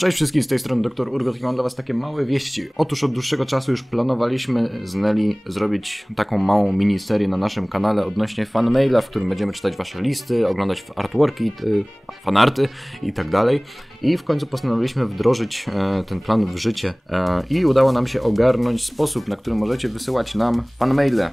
Cześć wszystkim, z tej strony Dr. Urgot i mam dla was takie małe wieści. Otóż od dłuższego czasu już planowaliśmy z Nelly zrobić taką małą miniserię na naszym kanale odnośnie fanmaila, w którym będziemy czytać wasze listy, oglądać artworki, y, fanarty i tak dalej. I w końcu postanowiliśmy wdrożyć e, ten plan w życie e, i udało nam się ogarnąć sposób, na który możecie wysyłać nam fanmaile.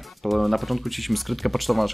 Na początku chcieliśmy skrytkę pocztową,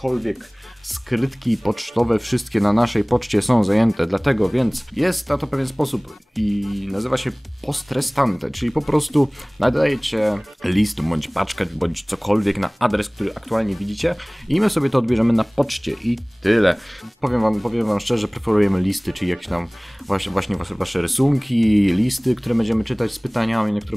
aczkolwiek skrytki pocztowe wszystkie na naszej poczcie są zajęte, dlatego więc jest na to pewien sposób i nazywa się postrestante, czyli po prostu nadajecie list bądź paczkę bądź cokolwiek na adres, który aktualnie widzicie i my sobie to odbierzemy na poczcie i tyle. Powiem wam, powiem wam szczerze, preferujemy listy, czyli jakieś tam właśnie, właśnie wasze, wasze rysunki, listy, które będziemy czytać z pytaniami, na które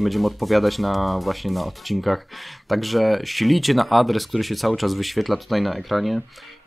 będziemy odpowiadać na właśnie na odcinkach. Także ślicie na adres, który się cały czas wyświetla tutaj na ekranie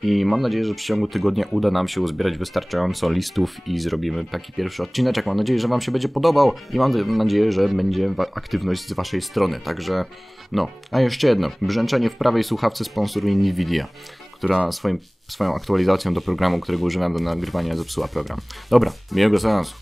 i mam nadzieję, że w ciągu tygodnia uda nam się uzbierać wystarczająco listów i zrobimy taki pierwszy odcineczek. Mam nadzieję, że Wam się będzie podobał i mam nadzieję, że będzie aktywność z Waszej strony. Także no, a jeszcze jedno. Brzęczenie w prawej słuchawce sponsoruje Nvidia, która swoim, swoją aktualizacją do programu, którego używam do nagrywania zepsuła program. Dobra, miłego seansu.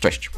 Cześć.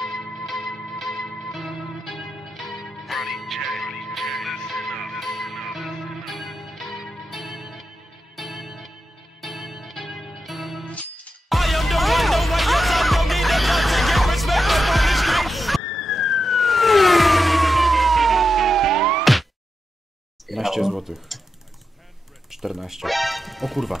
O kurwa.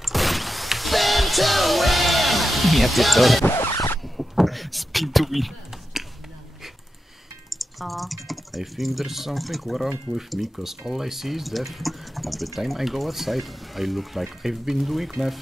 Spin to win. O, I think there's something wrong with me, cause all I see is death. Every time I go outside, I look like I've been doing math.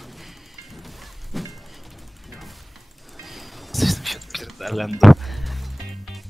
Coś tam się odpierdala. no.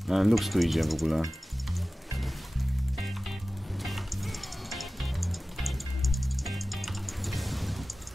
No, Lux tu idzie w ogóle.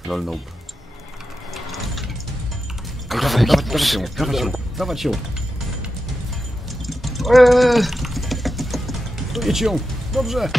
Lol nope. Ej, dawaj, dawać, dawać ją, dawać ją, dawać ją! Eee! Dojedź ją! Dobrze!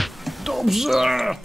Dobrze!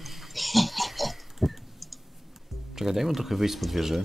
Czekaj, dajmy trochę wyjść spod wieży.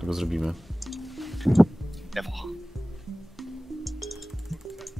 Tego zrobimy. Lewo.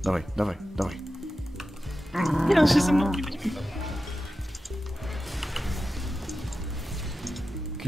Dawaj, dawaj, dawaj. Ja się ze mną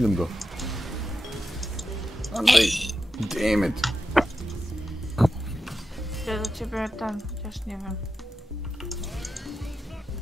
nie będzie Kill go. Andrzej! Damn it! idę do ciebie ten, chociaż nie wiem.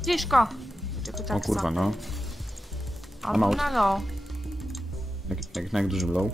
Ciszko! Tylko O tak kurwa, no. Out. na low. Jak, jak jak dużym low,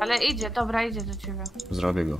Ale idzie, dobra, idzie do ciebie. zrobię go.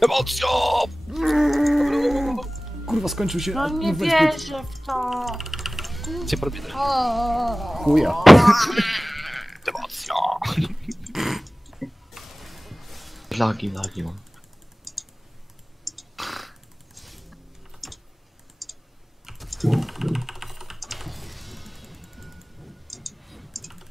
Emocjo! Kurwa, skończył się. No nie wierzę w to! Gdzie porobię Chuja. Emocjo! Lagi, lagi mam.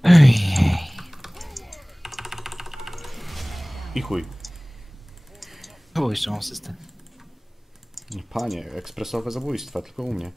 Ej, I chuj. było jeszcze mam system. Panie, ekspresowe zabójstwa, tylko u mnie.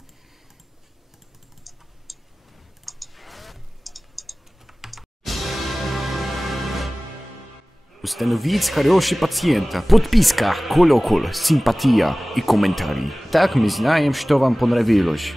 Установить хороший пациента. Подписка, колокол, симпатия и комментарий. Так мы знаем, что вам понравилось.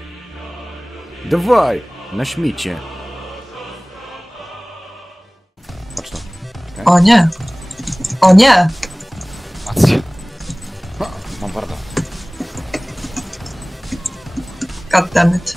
Давай, нажмите. Patrz to. O nie! O nie! Emocjo. Ha, mam warda. God damn it.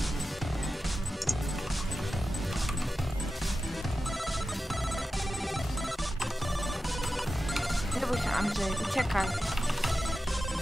Nie bój się Andrzej, uciekaj.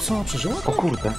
Co, przeżyła? O kurde.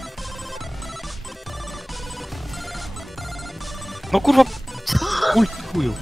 No kurwa! Uj, chuju.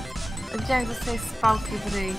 Gdzie jak dostajesz spałki w ryj?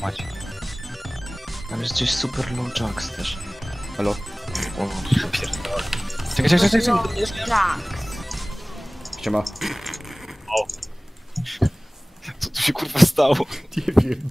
Macie. Tam jest coś super low jacks też. Halo? O, ja pierdolę. Czekaj, czekaj, czekaj, czekaj. Tak. Siema. Co tu się kurwa stało? Nie wiem.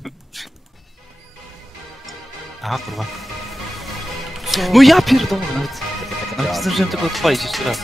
Aha, kurwa. No ja pierdolę nawet. Nawet zdążyłem tego odpalić jeszcze raz.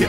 Ja.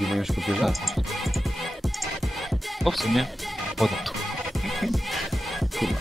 Nie będziesz podjeżdżał? O, w sumie. Wodą tu. Kurwa.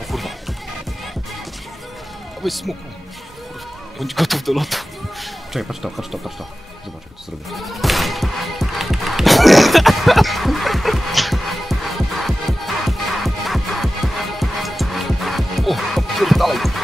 O kurwa. Oby smuku. Kurwa. Bądź gotów do lotu. Czekaj, patrz to, patrz to, patrz to. Zobacz jak to zrobię. O, pierdalaj.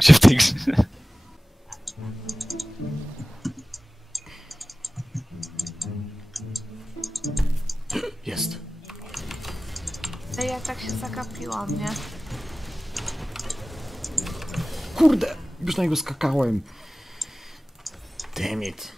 Się w tej grze... Jest. Ej, ja tak się zakapiłam, nie? Kurde! Już na niego skakałem. Damn it.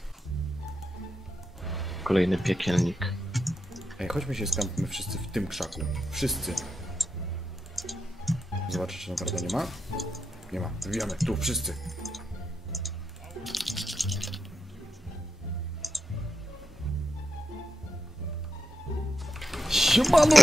Kolejny piekielnik. Ej, chodźmy się skampmy wszyscy w tym krzaku. Wszyscy. Zobaczę, czy naprawdę nie ma. Nie ma. Wbijamy. Tu, wszyscy. Siemano!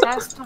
Teraz tu.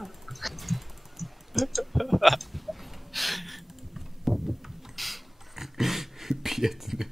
Biedny.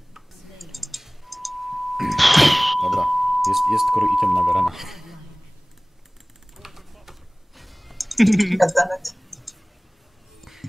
Dobra. Jest, jest skoro item na Garena.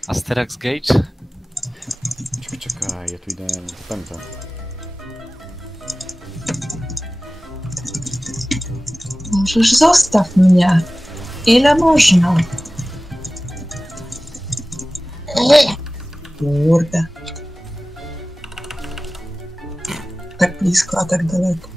Asterax Gage? Czekaj, czekaj, ja tu idę w pętę. Możesz zostaw mnie. Ile można? Kurde. Tak blisko, a tak daleko.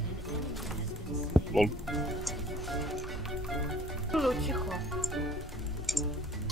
Lulu, cicho.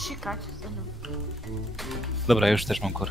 Sikać. Dobra, już też mam kor.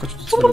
Chodź sobie,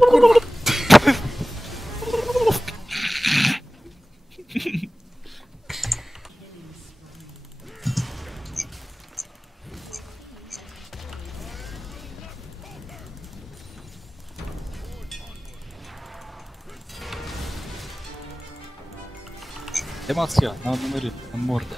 Emocja, na numery, na mordę.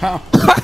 Ha!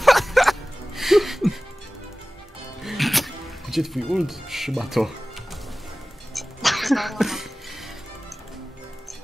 Gdzie twój ult? Szybato. Chyba Roma.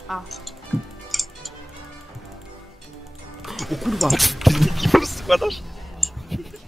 A, O kurwa! Ty po prostu składasz?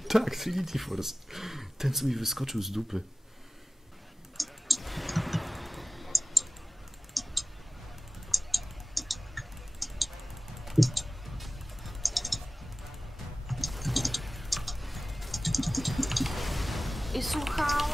Tak, Trinity Force. Ten co mi wyskoczył z dupy.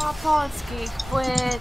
Słuchała polskich płyt.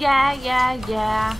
Yeah, yeah, yeah.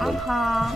Aha.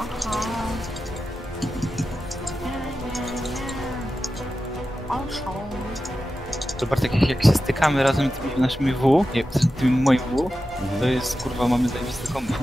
Aha. Yeah, yeah. To Bartek, jak, jak się stykamy razem tymi naszymi W, nie, tym moim W, to jest kurwa mamy zajebiste kombo.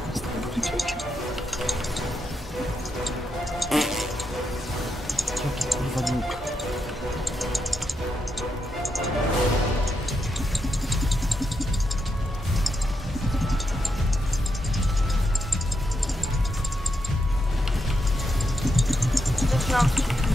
Jaki kurwa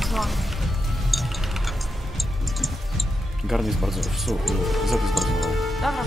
dzwon. Garn jest bardzo... Su, Z jest bardzo mało. Dobra.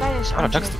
Dajesz, Andrzej. Jax,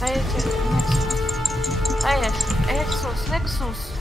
Dajecie Nexus. Dajesz. Nexus, Nexus.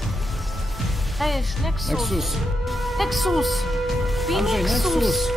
Dajesz, Nexus. Nexus! Nexus. Bij Andrzej, Nexus.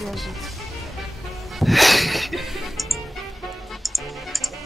Wierzyć.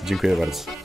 Dziękuję bardzo.